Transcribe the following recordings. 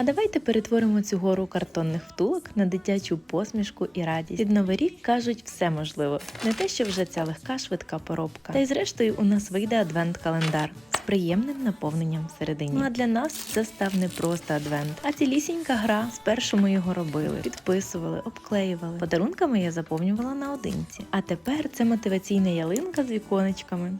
А давайте перетворимо цю гору картонних втулок на дитячу посмішку і радість. Під новий рік кажуть, все можливо. Не те, що вже ця легка швидка поробка. Та й зрештою у нас вийде адвент-календар приємним наповненням всередині. Ну а для нас це став не просто адвент, а цілісінька гра. Спершу ми його робили, підписували, обклеювали. Подарунками я заповнювала наодинці. А тепер це мотиваційна ялинка з віконечками,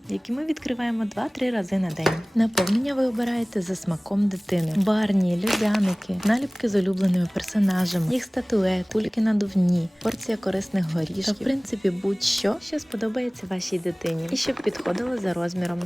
які ми відкриваємо 2-3 рази на день. Наповнення ви обираєте за смаком дитини. Барні, льодяники, наліпки з улюбленими персонажами, їх статует, кульки надувні, порція корисних горішків. Та в принципі будь-що, що сподобається вашій дитині, і щоб підходило за розміром.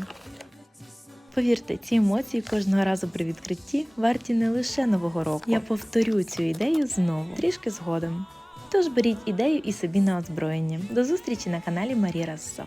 Повірте, ці емоції кожного разу при відкритті варті не лише нового року. Я повторю цю ідею знову, трішки згодом. Тож беріть ідею і собі на озброєння. До зустрічі на каналі Марі Рассо.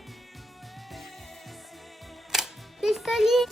Пістолі!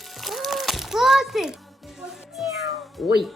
Ой,